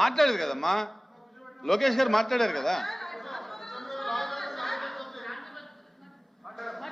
మాట్లాడేది కదమ్మా? లోకేష్ గారు మాట్లాడారు కదా?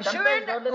ఇష్యూ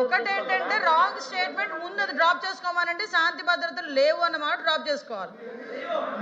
ఒకటి ఏంటంటే రాంగ్ స్టేట్మెంట్ ముందు అది డ్రాప్ చేసుకోమనండి శాంతి భద్రతలు లేవు అన్నమాట డ్రాప్ చేసుకోవాలి.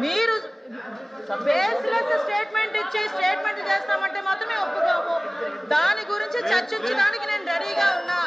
మీరు బేస్లెస్ స్టేట్మెంట్ ఇచ్చి స్టేట్మెంట్ చేస్తామంటే మాత్రమే ఒప్పుకోము. దాని గురించి చర్చించడానికి నేను రెడీగా ఉన్నా.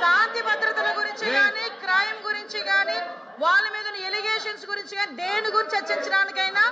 శాంతి భద్రతల గురించి కానీ క్రైమ్ గురించి కానీ వాళ్ళ మీద ఎలిగేషన్స్ గురించి కానీ దేని గురించి చర్చించడానికైనా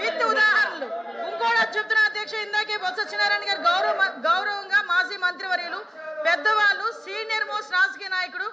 విత్ ఉదాహరణలు. ఇంకోటి చెప్తున్నా అధ్యక్ష ఇందాకే బొత్స సత్యనారాయణ గారు గౌరవ గౌరవంగా మాజీ మంత్రివర్యులు పెద్దవాళ్ళు సీనియర్ మోస్ట్ రాజకీయ నాయకుడు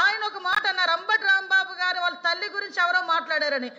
ఆయన ఒక మాట అన్నారు. అంబటి రాంబాబు గారు వాళ్ళ తల్లి గురించి ఎవరో మాట్లాడారని.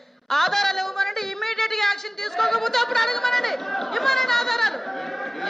ఆధారాలు ఇవ్వమనండి. ఇమీడియట్గా యాక్షన్ తీసుకోకపోతే అప్పుడు అడగమనండి. ఇమ్మనండి ఆధారాలు.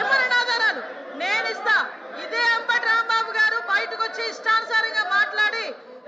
ఇమ్మనండి ఆధారాలు. నేను ఇస్తా. ఇదే అంబటి రాంబాబు గారు బయటకు వచ్చి ఇష్టానుసారంగా మాట్లాడి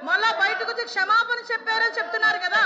మళ్ళా బయటకు వచ్చి క్షమాపణ చెప్పారని చెప్తున్నారు కదా.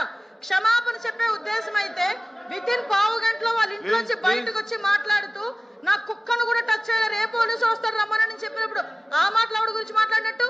క్షమాపణ చెప్పే ఉద్దేశం అయితే విత్ ఇన్ పావు గంటలో వాళ్ళ ఇంట్లోంచి బయటకు వచ్చి మాట్లాడుతూ నా కుక్కను కూడా టచ్ చేయలేరు ఏ పోలీసు వస్తాడు రమ్మని చెప్పినప్పుడు ఆ మాట్లాడు గురించి మాట్లాడినట్టు?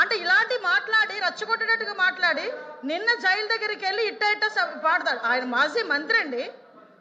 అంటే ఇలాంటి మాట్లాడి రచ్చగొట్టేటట్టుగా మాట్లాడి నిన్న జైలు దగ్గరికి వెళ్ళి ఇట్ట ఇట్ట పాడతాడు. ఆయన మాజీ మంత్రి అండి.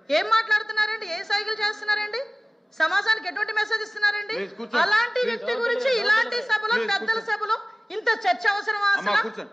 ఏం మాట్లాడుతున్నారండి? ఏ సైకిల్ చేస్తున్నారండి? సమాజానికి ఎటువంటి మెసేజ్ ఇస్తున్నారండి. అలాంటి. వ్యక్తి గురించి ఇలాంటి సభలో పెద్దల. సభలో ఇంత చర్చ అవసరమా అమ్మా అసలు?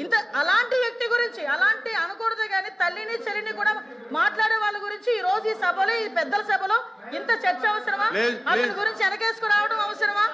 ఇంత అలాంటి వ్యక్తి గురించి అలాంటి అనకూడదు కానీ తల్లిని చెల్లిని కూడా మాట్లాడే వాళ్ళ గురించి ఈ రోజు ఈ సభలో ఈ పెద్దల సభలో ఇంత చర్చ అవసరమా? అతని. గురించి వెనకేసుకు రావడం అవసరమా?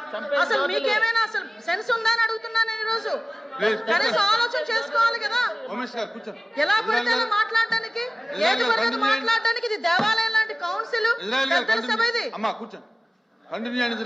అసలు మీకేమైనా అసలు సెన్స్ ఉందా అని అడుగుతున్నాను నేను ఈ రోజు కనీసం ఆలోచన చేసుకోవాలి కదా. ఎలా పడితే మాట్లాడడానికి ఏది పడితే. మాట్లాడడానికి ఇది దేవాలయం లాంటి కౌన్సిల్ పెద్దల సభ ఇది. కంటిన్యూ అమ్మా కూర్చోండి. కంటిన్యూ చేయండి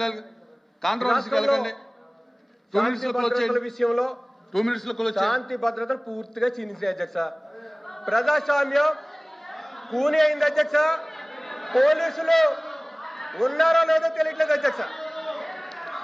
భద్రతల చేయండి. విషయంలో టూ మినిట్స్ శాంతి భద్రతలు పూర్తిగా క్షీణించాయి అధ్యక్ష. ప్రజాస్వామ్యం కూని అయింది అధ్యక్ష. పోలీసులు ఉన్నారో లేదో తెలియట్లేదు అధ్యక్ష.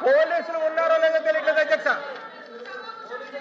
పోలీసులు ఉన్నారో లేదో తెలియట్లేదు అధ్యక్ష.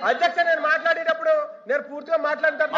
అధ్యక్ష నేను మాట్లాడేటప్పుడు నేను పూర్తిగా మాట్లాడతాను.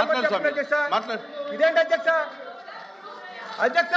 అధ్యక్ష. ఇదేంటి అధ్యక్ష? అధ్యక్ష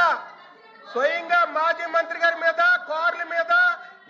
స్వయంగా మాజీ మంత్రి గారి మీద కార్ల మీద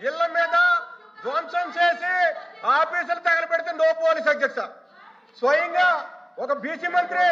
ఇళ్ళ మీద ధ్వంసం చేసి ఆఫీసులు తగలబెడితే నో పోలీస్ అధ్యక్ష. స్వయంగా ఒక బీసీ మంత్రి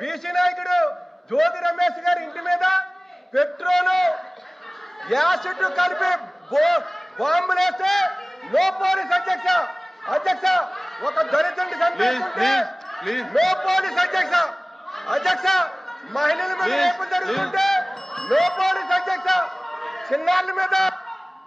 బీసీ నాయకుడు జ్యోతి రమేష్ గారి ఇంటి మీద పెట్రోలు యాసిడ్ కలిపి బాంబులేస్తే నో పోలీస్ అధ్యక్ష. అధ్యక్ష ఒక దళితుడిని చంపేస్తుంటే. నో పోలీస్ అధ్యక్ష. అధ్యక్ష మహిళల మీద రేపు జరుగుతుంటే నో పోలీస్ అధ్యక్ష. చిన్నాళ్ళ మీద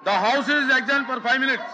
ద హౌస్ ఇస్ ఎగ్జామ్ ఫర్ ఫైవ్ మినిట్స్